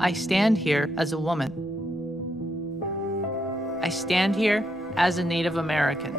I stand here as a woman. I stand here as a Native American.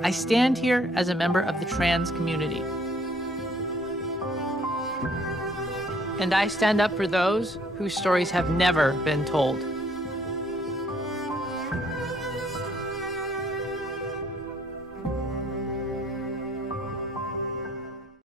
I stand here as a member of the trans community. And I stand up for those whose stories have never been told.